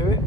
to it.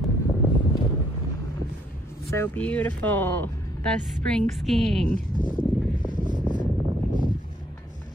So beautiful. That's spring skiing.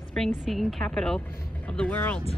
Spring skiing capital of the world.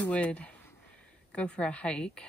We would go for a hike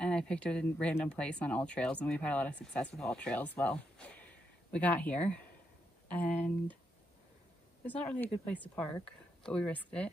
and I picked a random place on AllTrails and we've had a lot of success with AllTrails. Well, we got here and it's not really a good place to park, but we risked it.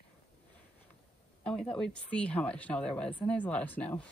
And we thought we'd see how much snow there was and there's a lot of snow.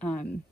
Um,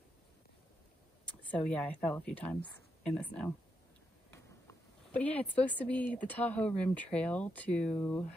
so yeah, I fell a few times in the snow. But yeah, it's supposed to be the Tahoe Rim Trail to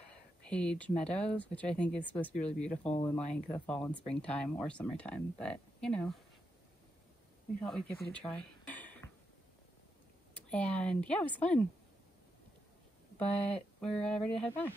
Page Meadows, which I think is supposed to be really beautiful in like the fall and springtime or summertime. But you know, we thought we'd give it a try. And yeah, it was fun. But we're uh, ready to head back.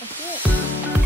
Let's do it.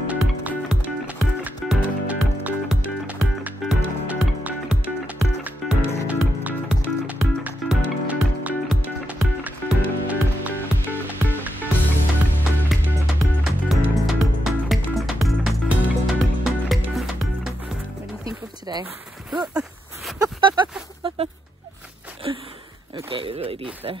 Okay, really deep there.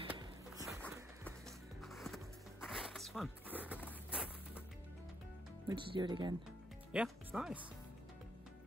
It's fun. Would you do it again? Yeah, it's nice.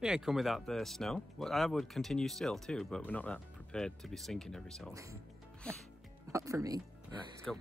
Yeah, come without the snow. Well, I would continue still too, but we're not that prepared to be sinking every so often. Not for me. All right, let's go.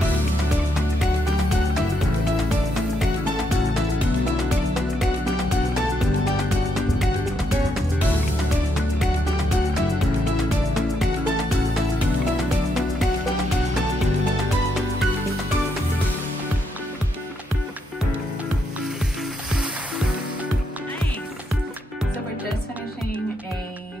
Finishing a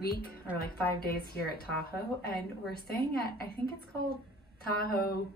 week or like five days here at Tahoe and we're staying at, I think it's called Tahoe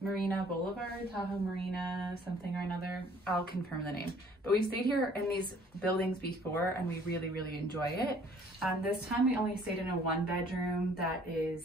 Marina Boulevard, Tahoe Marina something or another. I'll confirm the name. But we've stayed here in these buildings before and we really, really enjoy it. Um, this time we only stayed in a one bedroom that is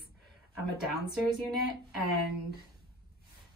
um, a downstairs unit and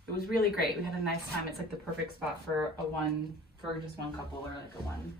it was really great. We had a nice time. It's like the perfect spot for a one, for just one couple or like a one.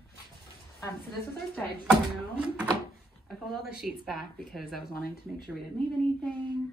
Um, so this was our bedroom. I pulled all the sheets back because I was wanting to make sure we didn't leave anything.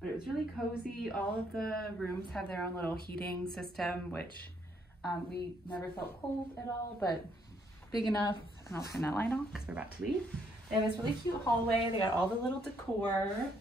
But it was really cozy. All of the rooms have their own little heating system, which um, we never felt cold at all, but big enough. And I'll turn that light off because we're about to leave. They have this really cute hallway. They got all the little decor.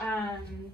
Um,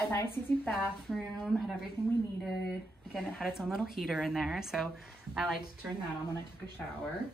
a nice easy bathroom, had everything we needed. Again, it had its own little heater in there, so I liked to turn that on when I took a shower.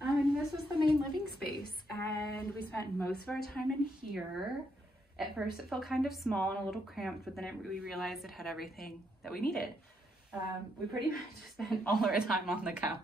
Um, and this was the main living space, and we spent most of our time in here. At first, it felt kind of small and a little cramped, but then it, we realized it had everything that we needed. Um, we pretty much spent all our time on the couch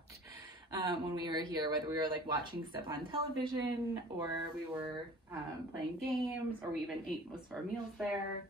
um, when we were here, whether we were like watching stuff on television or we were um, playing games or we even ate most of our meals there.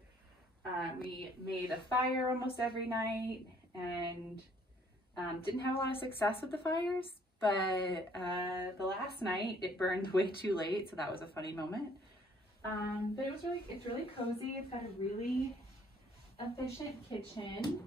Uh, we made a fire almost every night and um, didn't have a lot of success with the fires, but uh, the last night it burned way too late, so that was a funny moment. Um, but it was really, it's really cozy. It's got a really efficient kitchen.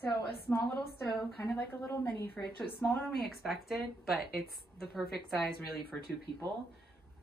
So a small little stove, kind of like a little mini fridge. It's smaller than we expected, but it's the perfect size really for two people.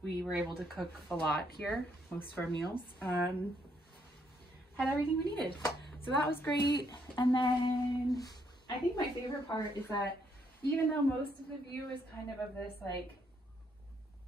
We were able to cook a lot here, most of our meals. Um, had everything we needed. So that was great. And then I think my favorite part is that even though most of the view is kind of of this like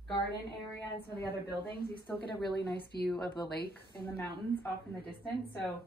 garden area and some of the other buildings, you still get a really nice view of the lake in the mountains off in the distance. So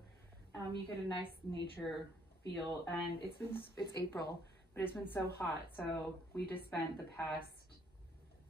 um, you get a nice nature feel and it's been it's April but it's been so hot so we just spent the past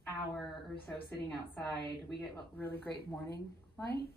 hour or so sitting outside we get really great morning light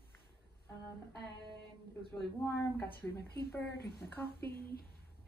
um, and it was really warm got to read my paper drink my coffee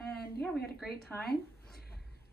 and yeah we had a great time.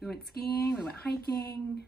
We went skiing we went hiking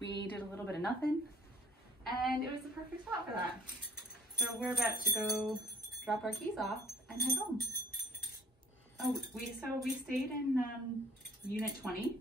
we did a little bit of nothing and it was the perfect spot for that. So we're about to go drop our keys off and head home. Oh, we so we stayed in um, unit 20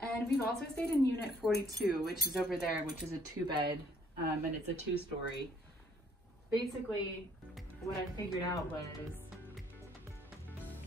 and we've also stayed in unit 42, which is over there, which is a two bed um, and it's a two story. Basically, what I figured out was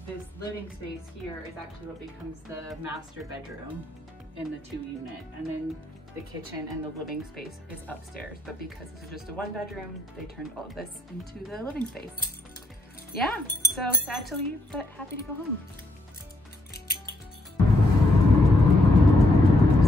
this living space here is actually what becomes the master bedroom in the two unit. And then the kitchen and the living space is upstairs. But because is just a one bedroom, they turned all of this into the living space yeah, so sad to leave, but happy to go home.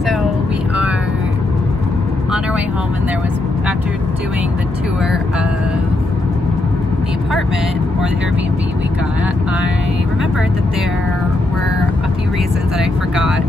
So we are on our way home and there was, after doing the tour of the apartment or the Airbnb we got, I remembered that there were a few reasons that I forgot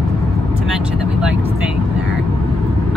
to mention that we liked staying there.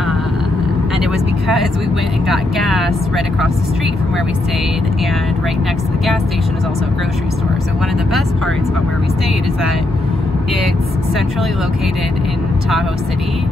Uh, and it was because we went and got gas right across the street from where we stayed and right next to the gas station is also a grocery store. So one of the best parts about where we stayed is that it's centrally located in Tahoe City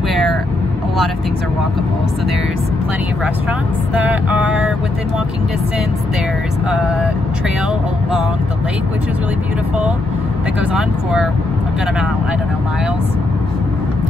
where a lot of things are walkable. So there's plenty of restaurants that are within walking distance. There's a trail along the lake, which is really beautiful, that goes on for a good amount, I don't know, miles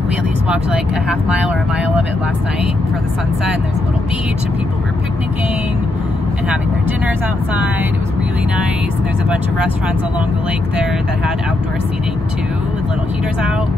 we at least walked like a half mile or a mile of it last night for the sunset and there's a little beach and people were picnicking and having their dinners outside. It was really nice. And there's a bunch of restaurants along the lake there that had outdoor seating too with little heaters out.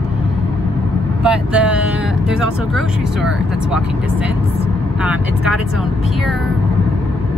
But the there's also a grocery store that's walking distance. Um, it's got its own pier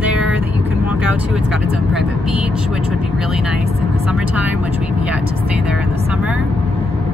there that you can walk out to. It's got its own private beach, which would be really nice in the summertime, which we've yet to stay there in the summer.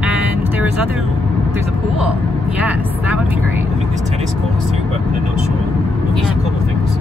And there is other there's a pool. Yes, that would be great. I think there's tennis courts too, but I'm not sure. But there's yeah. a couple of things.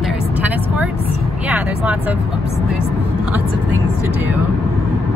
There's tennis courts. Yeah, there's lots of oops, there's lots of things to do,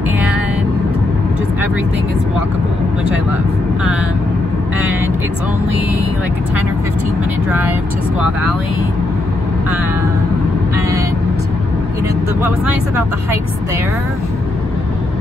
and just everything is walkable, which I love. Um, and it's only like a 10 or 15 minute drive to Squaw Valley. Um, and you know, the, what was nice about the hikes there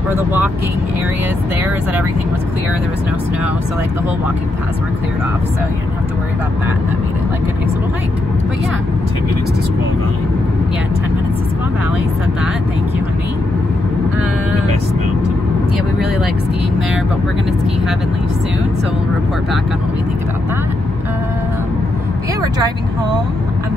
or the walking areas there is that everything was clear. There was no snow. So like the whole walking paths were cleared off. So you didn't have to worry about that. And that made it like a nice little hike. But yeah. 10 minutes to Squaw Valley. Yeah, 10 minutes to Squaw Valley. Said that. Thank you, honey. Um, the best mountain. Yeah, we really like skiing there, but we're to ski Heavenly soon. So we'll report back on what we think about that. Um, yeah, we're driving home. I'm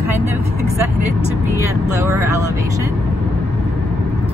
kind of excited to be at lower elevation.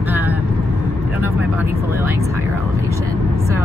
Um, I don't know if my body fully likes higher elevation. So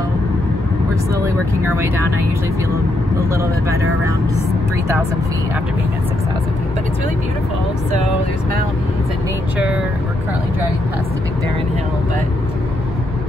we're slowly working our way down. I usually feel a, a little bit better around 3,000 feet after being at 6,000 feet. But it's really beautiful. So there's mountains and nature. We're currently driving past the Big Barren Hill, but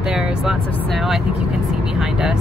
there's lots of snow. I think you can see behind us.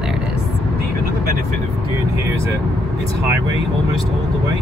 There it is. The, another benefit of being here is that it's highway almost all the way.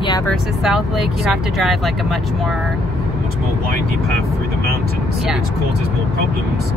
Yeah, versus South Lake, you have to drive like a much more much more windy path through the mountains, Yeah. which causes more problems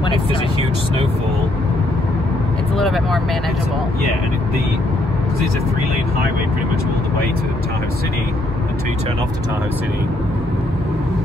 when if there's a huge snowfall. It's a little bit more manageable. yeah, and it, the because it's a three-lane highway pretty much all the way to Tahoe City until you turn off to Tahoe City.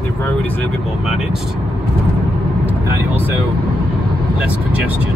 The road is a little bit more managed, and also less congestion.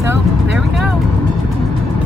So there we go.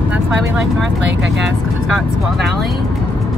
That's why we like North Lake, I guess, because it's got Squaw Valley.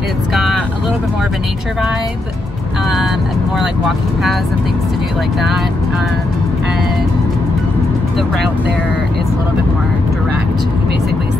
It's got a little bit more of a nature vibe, um, and more like walking paths and things to do like that. Um, and the route there is a little bit more direct. You basically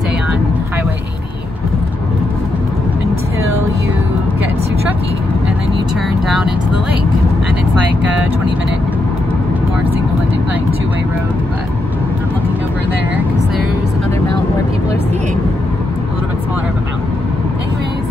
a 20 minute more single ended, like two way road, but I'm looking over there because there's another mountain where people are skiing. A little bit smaller of a mountain. Anyways.